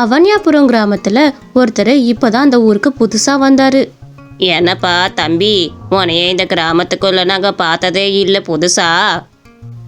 அவன்யாபுரம் கிராமத்துல ஒருத்தர் இப்பதான் அந்த ஊருக்கு புதுசா வந்தாரு. என்னப்பா தம்பி உனையே இந்த கிராமத்துக்குள்ள நாங்க பார்த்ததே இல்லை புதுசா?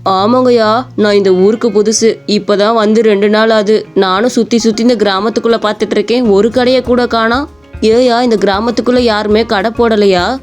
ஆமாங்கய்யா நான் இந்த ஊருக்கு புதுசு. இப்பதான் வந்து ரெண்டு நாள் ஆகுது. நானும் சுத்தி சுத்தி இந்த கிராமத்துக்குள்ள பார்த்துட்டு இருக்கேன். ஒரு கடையை கூட காணோம் ஏயா இந்த கிராமத்துக்குள்ள யாருமே கடை போடலையா?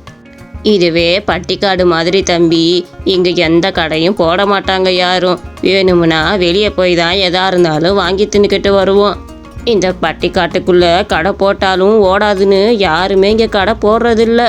இதுவே பட்டிக்காடு மாதிரி தம்பி. இங்க எந்த கடையும் போட மாட்டாங்க யாரும். வேணும்னா வெளியே போய் தான் எதா இருந்தாலும் வாங்கி தின்னுக்கிட்டு வருவோம். இந்த பட்டிக்காட்டுக்குள்ள கடை போட்டாலும் ஓடாதுன்னு யாருமே இங்க கடை போடுறதில்ல.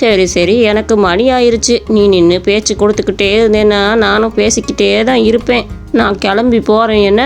சரி சரி எனக்கு மணி ஆயிருச்சு. நீ நின்று பேச்சு கொடுத்துக்கிட்டே இருந்தேன்னா நானும் பேசிக்கிட்டே தான் இருப்பேன். நான் கிளம்பி போறேன் என்ன?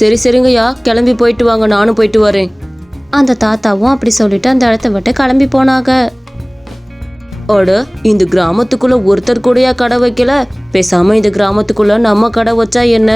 சரி சரிங்கய்யா கிளம்பி போயிட்டு வாங்க நானும் போயிட்டு வரேன். அந்த தாத்தாவும் அப்படி சொல்லிட்டு அந்த இடத்த விட்டு கிளம்பி போனாங்க. அட இந்த கிராமத்துக்குள்ள ஒருத்தர் கூடயா கடை வைக்கல? பேசாம இந்த கிராமத்துக்குள்ள நம்ம கடை வச்சா என்ன?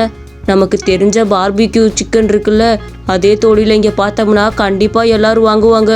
நமக்கு தெரிஞ்ச பார்பிக்யூ சிக்கன் இருக்குல்ல அதே தொழில இங்க பார்த்தோம்னா கண்டிப்பா எல்லாரும் வாங்குவாங்க.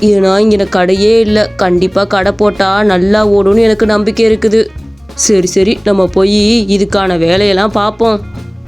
ஏன்னா இங்க கடையே இல்லை. கண்டிப்பா கடை போட்டா நல்லா ஓடும்னு எனக்கு நம்பிக்கை இருக்குது. சரி சரி நம்ம போய் இதுக்கான வேலையெல்லாம் பார்ப்போம்.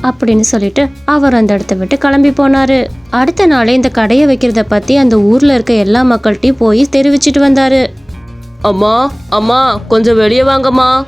அப்படின்னு சொல்லிட்டு அவர் அந்த இடத்த விட்டு கிளம்பி போனாரு. அடுத்த நாளே இந்த கடையை வைக்கிறத பத்தி அந்த ஊர்ல இருக்க எல்லா மக்கள்கிட்டயும் போய் தெரிவிச்சிட்டு வந்தாரு. அம்மா அம்மா கொஞ்சம் வெளியே வாங்கம்மா.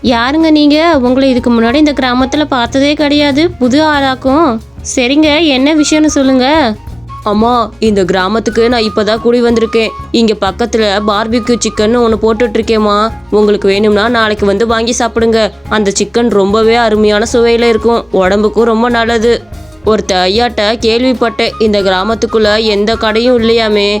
யாருங்க நீங்க? உங்களை இதுக்கு முன்னாடி இந்த கிராமத்துல பார்த்ததே கிடையாது. புது ஆளாக்கும். சரிங்க என்ன விஷயம்னு சொல்லுங்க. அம்மா இந்த கிராமத்துக்கு நான் இப்பதான் குடி வந்திருக்கேன். இங்க பக்கத்துல பார்பிக்யூ சிக்கன் ஒன்று போட்டுட்டு இருக்கேம்மா உங்களுக்கு வேணும்னா நாளைக்கு வந்து வாங்கி சாப்பிடுங்க. அந்த சிக்கன் ரொம்பவே அருமையான சுவையில இருக்கும். உடம்புக்கும் ரொம்ப நல்லது. ஒருத்த ஐயாட்ட கேள்விப்பட்டேன். இந்த கிராமத்துக்குள்ள எந்த கடையும் இல்லையாமே.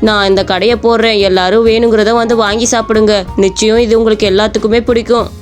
நான் இந்த கடையை போடுறேன். எல்லாரும் வேணுங்கிறத வந்து வாங்கி சாப்பிடுங்க. நிச்சயம் இது உங்களுக்கு எல்லாத்துக்குமே பிடிக்கும்.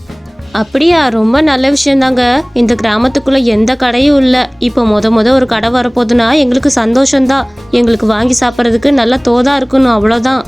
அப்படியா? ரொம்ப நல்ல விஷயந்தாங்க. இந்த கிராமத்துக்குள்ள எந்த கடையும் இல்லை. இப்போ முத முத ஒரு கடை வரப்போகுதுன்னா எங்களுக்கு சந்தோஷம்தான் எங்களுக்கு வாங்கி சாப்பிட்றதுக்கு நல்லா தோதா இருக்கணும் அவ்வளோதான்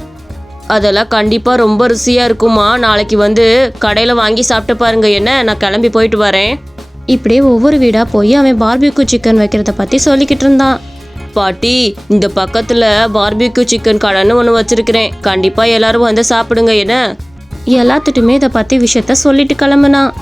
அதெல்லாம் கண்டிப்பா ரொம்ப ருசியா இருக்குமா நாளைக்கு வந்து கடையில வாங்கி சாப்பிட்டு பாருங்க. என்ன? நான் கிளம்பி போயிட்டு வரேன். இப்படியே ஒவ்வொரு வீடாக போய் அவன் பார்பிக்யூ சிக்கன் வைக்கிறத பற்றி சொல்லிக்கிட்டு இருந்தான். பாட்டி இந்த பக்கத்துல பார்பிக்யூ சிக்கன் கடைன்னு ஒன்று வச்சிருக்கிறேன். கண்டிப்பா எல்லாரும் வந்து சாப்பிடுங்க. என்ன? எல்லாத்துட்டுமே இதை பற்றி விஷயத்த சொல்லிட்டு கிளம்புனான்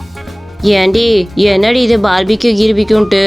ஏண்டி என்னடி இது பார்பிக்கு கீர்பிக்யூன்ட்டு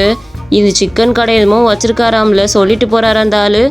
இது சிக்கன் கடை என்னமோ வச்சிருக்காராம்ல சொல்லிட்டு போறாரு அந்த ஆளு?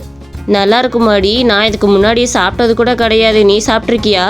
நல்லா இருக்குமாடி நான் இதுக்கு முன்னாடி சாப்பிட்டது கூட கிடையாது நீ சாப்பிட்ருக்கியா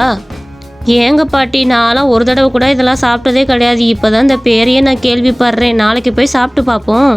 ஏங்க பாட்டி நான்லாம் ஒரு தடவை கூட இதெல்லாம் சாப்பிட்டதே கிடையாது இப்போ தான் இந்த பேரையே நான் கேள்விப்படுறேன் நாளைக்கு போய் சாப்பிட்டு பார்ப்போம்.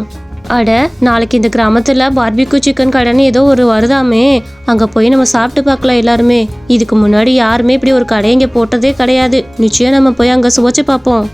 அட நாளைக்கு இந்த கிராமத்தில் பார்பிக்யூ சிக்கன் கடைன்னு ஏதோ ஒரு வருதாமே. அங்கே போய் நம்ம சாப்பிட்டு பார்க்கலாம் எல்லாருமே. இதுக்கு முன்னாடி யாருமே இப்படி ஒரு கடை இங்கே போட்டதே கிடையாது. நிச்சயம் நம்ம போய் அங்கே சுவைச்சு பார்ப்போம்.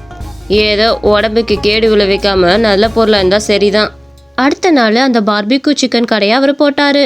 ஏதோ உடம்புக்கு கேடு விளைவிக்காம நல்ல பொருளாக இருந்தால் சரிதான். அடுத்த நாள் அந்த பார்பிக்யூ சிக்கன் கடையை அவர் போட்டாரு.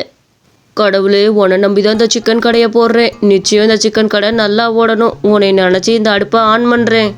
கடவுளே உன்னை நம்பி தான் இந்த சிக்கன் கடையை போடுறேன். நிச்சயம் இந்த சிக்கன் கடை நல்லா ஓடணும். உன்னை நினச்சி இந்த அடுப்பை ஆன் பண்ணுறேன்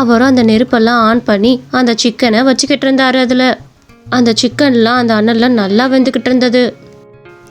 அவரும் அந்த நெருப்பெல்லாம் ஆன் பண்ணி அந்த சிக்கனை வச்சுக்கிட்டு இருந்தாரு அதில். அந்த சிக்கன்லாம் அந்த அனல்லாம் நல்லா வெந்துக்கிட்டு இருந்தது.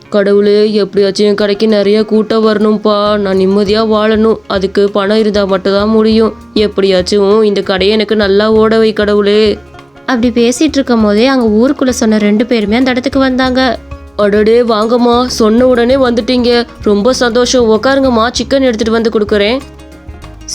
கடவுளே எப்படியாச்சும் என் கடைக்கு நிறைய கூட்டம் வரணும்ப்பா நான் நிம்மதியாக வாழணும். அதுக்கு பணம் இருந்தால் மட்டும்தான் முடியும். எப்படியாச்சும் இந்த கடையை எனக்கு நல்லா ஓட வை கடவுளே. அப்படி பேசிட்டு இருக்கும் போதே அங்க ஊருக்குள்ள சொன்ன ரெண்டு பேருமே அந்த இடத்துக்கு வந்தாங்க. அடடே வாங்கம்மா. சொன்ன உடனே வந்துட்டீங்க. ரொம்ப சந்தோஷம். உக்காருங்கம்மா. சிக்கன் எடுத்துட்டு வந்து கொடுக்குறேன்.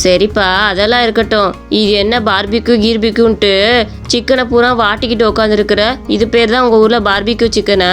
சரிப்பா அதெல்லாம் இருக்கட்டும். இது என்ன பார்பிக்கு கீர்பிக்குன்ட்டு சிக்கனை பூரா வாட்டிக்கிட்டு உட்காந்துருக்குற இது பேர் தான் உங்கள் ஊரில் பார்பிக்கு சிக்கனா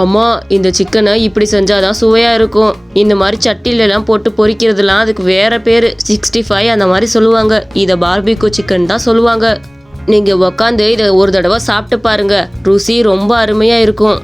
அம்மா இந்த சிக்கனை இப்படி செஞ்சாதான் சுவையாக இருக்கும். இந்த மாதிரி சட்டிலெல்லாம் போட்டு பொறிக்கிறதுலாம் அதுக்கு வேற பேர். சிக்ஸ்டி ஃபைவ் அந்த மாதிரி சொல்லுவாங்க. இதை பார்பிக்கோ சிக்கன் தான் சொல்லுவாங்க. நீங்கள் உக்காந்து இதை ஒரு தடவை சாப்பிட்டு பாருங்க. ருசி ரொம்ப அருமையாக இருக்கும்.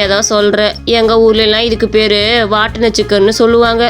ஏதோ சொல்கிற எங்கள் ஊர்லலாம் இதுக்கு பேர் வாட்டின சிக்கன்னு சொல்லுவாங்க.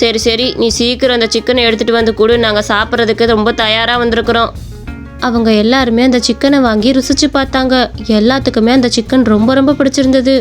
சரி சரி நீ சீக்கிரம் அந்த சிக்கனை எடுத்துகிட்டு வந்து கொடு. நாங்கள் சாப்பிட்றதுக்கு ரொம்ப தயாராக வந்திருக்கிறோம். அவங்க எல்லாருமே அந்த சிக்கனை வாங்கி ருசிச்சு பார்த்தாங்க. எல்லாத்துக்குமே அந்த சிக்கன் ரொம்ப ரொம்ப பிடிச்சிருந்தது.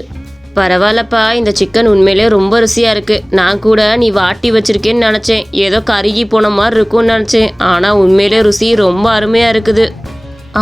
பரவாயில்லப்பா இந்த சிக்கன் உண்மையிலே ரொம்ப ருசியாக இருக்குது நான் கூட நீ வாட்டி வச்சிருக்கேன்னு நினச்சேன். ஏதோ கருகி போன மாதிரி இருக்கும்னு நினச்சேன். ஆனால் உண்மையிலே ருசி ரொம்ப அருமையாக இருக்குது.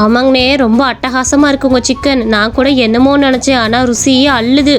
ஆமாங்கண்ணே ரொம்ப அட்டகாசமா இருக்கு உங்க சிக்கன் நான் கூட என்னமோ நினைச்சேன். ஆனா ருசியே அள்ளுது.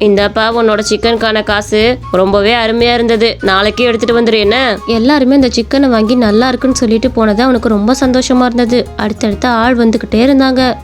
இந்தாப்பா உன்னோட சிக்கனுக்கான காசு ரொம்பவே அருமையாக இருந்தது. நாளைக்கே எடுத்துகிட்டு வந்துடு என்ன? எல்லாருமே அந்த சிக்கனை வாங்கி நல்லா இருக்குன்னு சொல்லிட்டு போனது அவனுக்கு ரொம்ப சந்தோஷமா இருந்தது. அடுத்தடுத்த ஆள் வந்துக்கிட்டே இருந்தாங்க.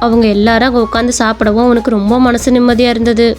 அவங்க எல்லாரும் உட்காந்து சாப்பிடவும் அவனுக்கு ரொம்ப மனசு நிம்மதியாக இருந்தது.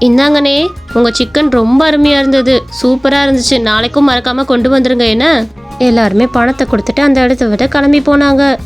இந்தாங்கண்ணே உங்கள் சிக்கன் ரொம்ப அருமையாக இருந்தது. சூப்பராக இருந்துச்சு. நாளைக்கும் மறக்காமல் கொண்டு வந்துருங்க என்ன? எல்லாருமே பணத்தை கொடுத்துட்டு அந்த இடத்த விட கிளம்பி போனாங்க.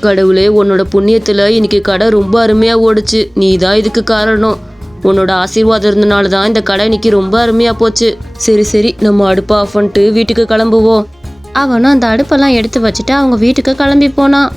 கடவுளே உன்னோட புண்ணியத்தில் இன்னைக்கு கடை ரொம்ப அருமையாக ஓடுச்சு. நீ தான் இதுக்கு காரணம். உன்னோட ஆசீர்வாதம் இருந்தனால தான் இந்த கடை இன்னைக்கு ரொம்ப அருமையாக போச்சு. சரி சரி நம்ம அடுப்பை ஆஃப் பண்ணிட்டு வீட்டுக்கு கிளம்புவோம். அவனும் அந்த அடுப்பெல்லாம் எடுத்து வச்சுட்டு அவங்க வீட்டுக்கு கிளம்பி போனான்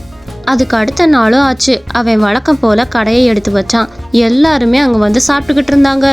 அதுக்கு அடுத்த நாளும் ஆச்சு. அவன் வழக்கம் போல கடையை எடுத்து வச்சான். எல்லாருமே அங்கே வந்து சாப்பிட்டுக்கிட்டு இருந்தாங்க.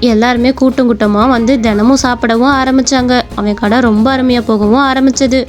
எல்லாருமே கூட்டம் கூட்டமாக வந்து தினமும் சாப்பிடவும் ஆரம்பிச்சாங்க. அவன் கடை ரொம்ப அருமையாக போகவும் ஆரம்பிச்சது.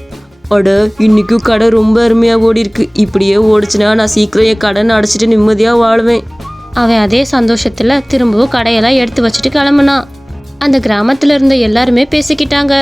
அட இன்னைக்கும் கடை ரொம்ப அருமையாக ஓடி இருக்கு இப்படியே ஓடிச்சுன்னா நான் சீக்கிரம் என் கடனை அடைச்சிட்டு நிம்மதியாக வாழுவேன். அவன் அதே சந்தோஷத்தில் திரும்பவும் கடையெல்லாம் எடுத்து வச்சுட்டு கிளம்புனான். அந்த கிராமத்தில் இருந்த எல்லாருமே பேசிக்கிட்டாங்க.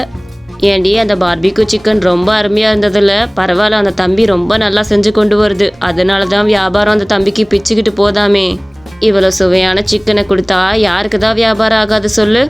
ஏண்டி அந்த பார்பிக்யூ சிக்கன் ரொம்ப அருமையாக இருந்ததில்ல பரவாயில்ல அந்த தம்பி ரொம்ப நல்லா செஞ்சு கொண்டு வருது. அதனால தான் வியாபாரம் அந்த தம்பிக்கு பிச்சுக்கிட்டு போதாமே. இவ்வளோ சுவையான சிக்கனை கொடுத்தா யாருக்கு தான் வியாபாரம் ஆகாது சொல்லு.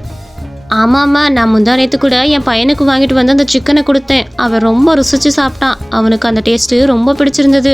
ஆமாம்மா நான் முந்தா நேற்று கூட என் பையனுக்கு வாங்கிட்டு வந்து அந்த சிக்கனை கொடுத்தேன். அவன் ரொம்ப ருசிச்சு சாப்பிட்டான். அவனுக்கு அந்த டேஸ்ட்டு ரொம்ப பிடிச்சிருந்தது.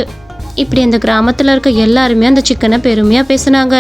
இப்படி அந்த கிராமத்தில் இருக்க எல்லாருமே அந்த சிக்கனை பெருமையாக பேசுனாங்க.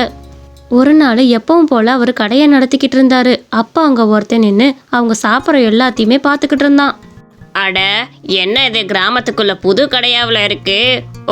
ஒரு நாள் எப்பவும் போல் அவர் கடையை நடத்திக்கிட்டு இருந்தாரு. அப்போ அங்கே ஒருத்தன் நின்று அவங்க சாப்பிட்ற எல்லாத்தையுமே பார்த்துக்கிட்டு இருந்தான். அட என்ன இது கிராமத்துக்குள்ள புது கடையாவில் இருக்கு?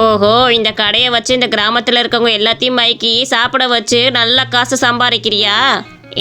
ஓஹோ இந்த கடையை வச்சு இந்த கிராமத்தில் இருக்கவங்க எல்லாத்தையும் மயக்கி சாப்பிட வச்சு நல்ல காசு சம்பாதிக்கிறியா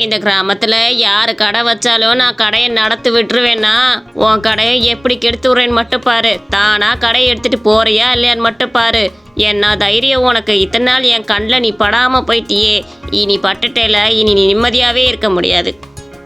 இந்த கிராமத்தில் யார் கடை வச்சாலும் நான் கடையை நடத்தி விட்டுருவேன்னா உன் கடையை எப்படி கெடுத்து விட்றேன்னு மட்டும் பாரு. தானா கடையை எடுத்துட்டு போறியா இல்லையான்னு மட்டும் பாரு. என்ன தைரியம் உனக்கு. இத்தனை நாள் என் கண்ணில் நீ படாமல் போயிட்டியே. இனி பட்டுட்டேல இனி நீ நிம்மதியாகவே இருக்க முடியாது.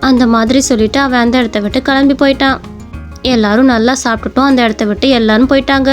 அந்த மாதிரி சொல்லிட்டு அவன் அந்த இடத்த விட்டு கிளம்பி போயிட்டான். எல்லாரும் நல்லா சாப்பிட்டுட்டோம். அந்த இடத்த விட்டு எல்லாரும் போயிட்டாங்க.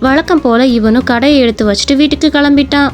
வழக்கம் போல இவனும் கடையை எடுத்து வச்சுட்டு வீட்டுக்கு கிளம்பிட்டான்.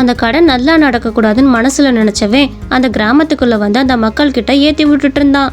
அந்த கடை நல்லா நடக்கக்கூடாதுன்னு மனசுல நினைச்சவன் அந்த கிராமத்துக்குள்ள வந்து அந்த மக்கள் கிட்ட ஏத்தி விட்டுட்டு இருந்தான்.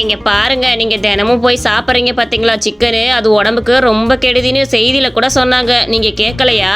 இங்க பாருங்க நீங்க தினமும் போய் சாப்பிட்றீங்க பாத்தீங்களா சிக்கனு? அது உடம்புக்கு ரொம்ப கெடுதின்னு செய்தியில கூட சொன்னாங்க. நீங்க கேட்கலையா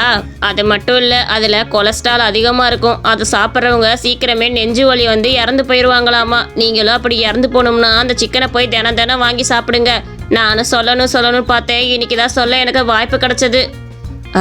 அது மட்டும் இல்ல அதுல கொலஸ்ட்ரால் அதிகமா இருக்கும். அது சாப்பிட்றவங்க சீக்கிரமே நெஞ்சு வலி வந்து இறந்து போயிடுவாங்களாமா நீங்களும் அப்படி இறந்து போனோம்னா அந்த சிக்கனை போய் தினம் தினம் வாங்கி சாப்பிடுங்க. நானும் சொல்லணும் சொல்லணும்னு பார்த்தேன். இன்னைக்கு தான் சொல்ல எனக்கு வாய்ப்பு கிடைச்சது.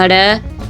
அட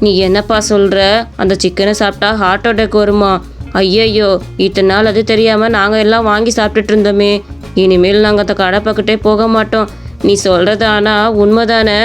நீ என்னப்பா சொல்ற? அந்த சிக்கனை சாப்பிட்டா ஹார்ட் அட்டாக் வருமா? ஐயையோ இத்தனை நாள் அது தெரியாம நாங்க எல்லாம் வாங்கி சாப்பிட்டுட்டு இருந்தோமே. இனிமேல் நாங்கள் அந்த கடை பக்கத்தே போக மாட்டோம். நீ சொல்றது ஆனா உண்மைதானே?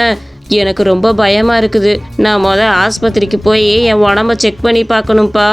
எனக்கு ரொம்ப பயமா இருக்குது. நான் முத ஆஸ்பத்திரிக்கு போய் என் உடம்ப செக் பண்ணி பார்க்கணும்ப்பா.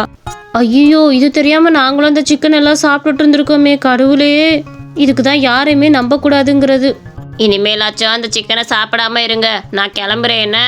ஐயோ இது தெரியாம நாங்களும் அந்த சிக்கன் எல்லாம் சாப்பிட்டுட்டு இருந்திருக்கோமே கடவுளே. இதுக்கு தான் யாரையுமே நம்பக்கூடாதுங்கிறது. இனிமேலாச்சும் அந்த சிக்கனை சாப்பிடாம இருங்க. நான் கிளம்புறேன் என்ன?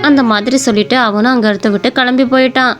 அந்த மாதிரி சொல்லிட்டு அவனும் அங்கே இருந்து விட்டு கிளம்பி போயிட்டான்.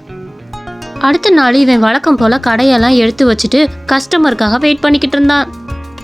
அடுத்த நாள் இவன் வழக்கம் போல் கடையெல்லாம் எடுத்து வச்சுட்டு கஸ்டமருக்காக வெயிட் பண்ணிக்கிட்டு இருந்தான்.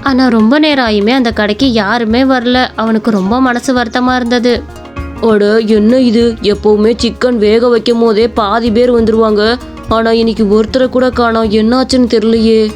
ஆனால் ரொம்ப நேரம் ஆயுமே அந்த கடைக்கு யாருமே வரல. அவனுக்கு ரொம்ப மனசு வருத்தமாக இருந்தது. அட என்ன இது? எப்போவுமே சிக்கன் வேக வைக்கும் போதே பாதி பேர் வந்துடுவாங்க ஆனால் இன்னைக்கு ஒருத்தரை கூட காணோம் என்னாச்சுன்னு தெரியலையே.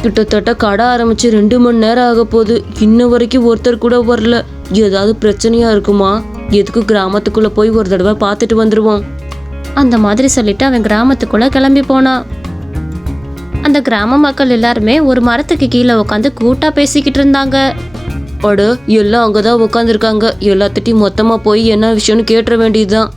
கிட்டத்தட்ட கடை ஆரம்பிச்சு ரெண்டு மணி நேரம் ஆக போகுது. இன்ன வரைக்கும் ஒருத்தர் கூட வரல. ஏதாவது பிரச்சனையா இருக்குமா? எதுக்கு கிராமத்துக்குள்ள போய் ஒரு தடவை பார்த்துட்டு வந்துடுவோம் அந்த மாதிரி சொல்லிட்டு அவன் கிராமத்துக்குள்ள கிளம்பி போனான் அந்த கிராம மக்கள் எல்லாருமே ஒரு மரத்துக்கு கீழே உட்காந்து கூட்டா பேசிக்கிட்டு இருந்தாங்க. அட எல்லாம் அங்கதான் உட்காந்துருக்காங்க எல்லாத்திட்டையும் மொத்தமா போய் என்ன விஷயம்னு கேட்டுற வேண்டியதுதான்.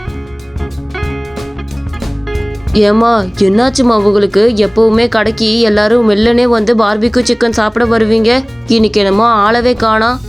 ஏமா என்னாச்சுமா அவங்களுக்கு எப்பவுமே கடைக்கு எல்லாரும் வெள்ளனே வந்து பார்பிக்யூ சிக்கன் சாப்பிட வருவீங்க. இன்னைக்கு என்னமோ ஆளவே காணா.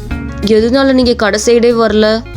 எதனால நீங்க கடை சைடே வரல?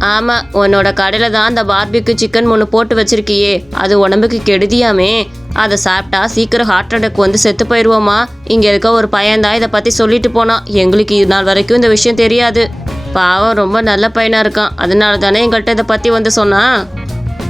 ஆமா உன்னோட கடையில தான் அந்த பார்பிக்கு சிக்கன் ஒன்று போட்டு வச்சிருக்கியே. அது உடம்புக்கு கெடுதியாமே. அதை சாப்பிட்டா சீக்கிரம் ஹார்ட் அட்டாக் வந்து செத்து போயிடுவோமா இங்க இருக்க ஒரு பையன்தான் இதை பத்தி சொல்லிட்டு போனான் எங்களுக்கு இது நாள் வரைக்கும் இந்த விஷயம் தெரியாது. பாவம் ரொம்ப நல்ல பையனா இருக்கான். அதனால தானே எங்கள்கிட்ட இதை பத்தி வந்து சொன்னான்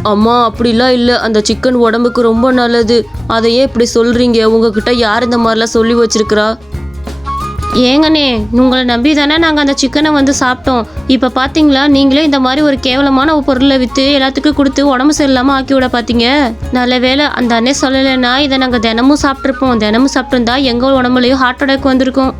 அம்மா அப்படிலாம் இல்லை. அந்த சிக்கன் உடம்புக்கு ரொம்ப நல்லது. அதை ஏன் இப்படி சொல்றீங்க. உங்ககிட்ட யார் இந்த மாதிரிலாம் சொல்லி வச்சிருக்கிறா? ஏங்கண்ணே உங்களை நம்பி தானே நாங்கள் அந்த சிக்கனை வந்து சாப்பிட்டோம். இப்போ பார்த்தீங்களா நீங்களே இந்த மாதிரி ஒரு கேவலமான பொருளை விற்று எல்லாத்துக்கும் கொடுத்து உடம்பு சரியில்லாமல் ஆக்கி விட பார்த்தீங்க நல்ல வேளை அந்த அண்ணே சொல்லலைன்னா இதை நாங்கள் தினமும் சாப்பிட்ருப்போம் தினமும் சாப்பிட்ருந்தா எங்கள் உடம்புலையும் ஹார்ட் அட்டாக் வந்திருக்கும்.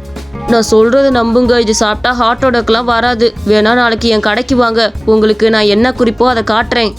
நான் சொல்றத நம்புங்க. இது சாப்பிட்டா ஹார்ட் அட்டாக்லாம் வராது. வேணா நாளைக்கு என் கடைக்கு வாங்க. உங்களுக்கு நான் என்ன குறிப்போ அதை காட்டுறேன்.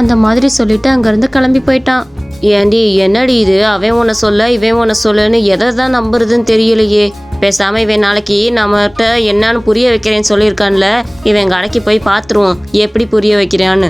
அந்த மாதிரி சொல்லிட்டு அங்கேருந்து கிளம்பி போயிட்டான். ஏண்டி என்னடி இது? அவன் உன்னை சொல்ல இவன் உன்னை சொல்லன்னு எதை தான் நம்புறதுன்னு தெரியலையே. பேசாம இவன் நாளைக்கு நம்மகிட்ட என்னன்னு புரிய வைக்கிறேன்னு சொல்லியிருக்கான்ல இவன் கடைக்கு போய் பார்த்துருவோம். எப்படி புரிய வைக்கிறான்னு.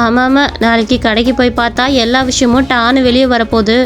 ஆமாம் ஆமாம் நாளைக்கு கடைக்கு போய் பார்த்தா எல்லா விஷயமும் டான்னு வெளியே வரப்போகுது.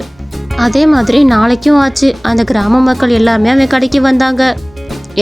அதே மாதிரி நாளைக்கும் ஆச்சு. அந்த கிராம மக்கள் எல்லாருமே அவன் கடைக்கு வந்தாங்க.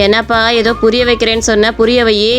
என்னப்பா ஏதோ புரிய வைக்கிறேன்னு சொன்ன புரிய வையே.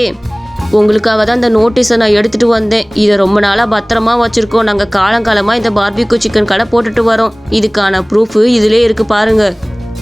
உங்களுக்காக தான் இந்த நோட்டீஸை நான் எடுத்துட்டு வந்தேன். இதை ரொம்ப நாளாக பத்திரமா வச்சுருக்கோம். நாங்கள் காலங்காலமாக இந்த பார்பிக்யூ சிக்கன் கடை போட்டுட்டு வரோம். இதுக்கான ப்ரூஃபு இதிலே இருக்குது பாருங்கள்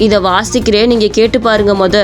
இதை வாசிக்கிறேன் நீங்கள் கேட்டு பாருங்க மொத.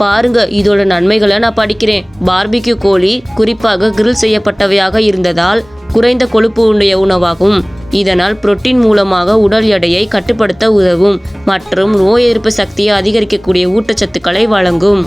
பாருங்க இதோட நன்மைகளை நான் படிக்கிறேன். பார்பிக்யூ கோழி குறிப்பாக கிரில் செய்யப்பட்டவையாக இருந்ததால் குறைந்த கொழுப்பு உடைய உணவாகும். இதனால் புரோட்டீன் மூலமாக உடல் எடையை கட்டுப்படுத்த உதவும் மற்றும் நோய் எதிர்ப்பு சக்தியை அதிகரிக்கக்கூடிய ஊட்டச்சத்துக்களை வழங்கும்.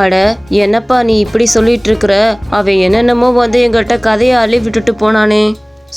அட என்னப்பா நீ இப்படி சொல்லிட்டு இருக்கிற? அவன் என்னென்னமோ வந்து எங்கள்கிட்ட கதையை அள்ளி விட்டுட்டு போனானே.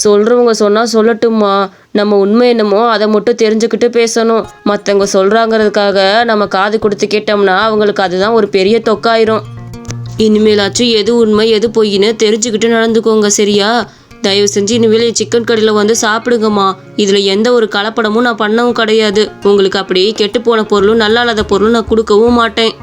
சொல்றவங்க சொன்னா சொல்லட்டுமா நம்ம உண்மை என்னமோ அதை மட்டும் தெரிஞ்சுக்கிட்டு பேசணும். மற்றவங்க சொல்றாங்கிறதுக்காக நம்ம காது கொடுத்து கேட்டோம்னா அவங்களுக்கு அதுதான் ஒரு பெரிய தொக்காயிரும். இனிமேலாச்சும் எது உண்மை எது பொய்ன்னு தெரிஞ்சுக்கிட்டு நடந்துக்கோங்க சரியா? தயவு செஞ்சு இனிமேல் சிக்கன் கடையில் வந்து சாப்பிடுங்கம்மா. இதில் எந்த ஒரு கலப்படமும் நான் பண்ணவும் கிடையாது. உங்களுக்கு அப்படி கெட்டு போன பொருளும் நல்லா இல்லாத பொருளும் நான் கொடுக்கவும் மாட்டேன்.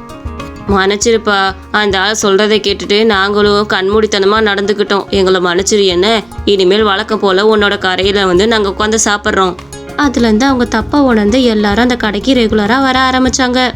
மன்னிச்சிருப்பா. அந்த ஆள் சொல்கிறத கேட்டுட்டு நாங்களும் கண்மூடித்தனமாக நடந்துக்கிட்டோம். எங்களை மன்னிச்சிரு என்ன? இனிமேல் வழக்கம் போல் உன்னோட கரையில் வந்து நாங்கள் உட்காந்து சாப்பிட்றோம். அதுலேருந்து அவங்க தப்பாக உணர்ந்து எல்லாரும் அந்த கடைக்கு ரெகுலராக வர ஆரம்பிச்சாங்க.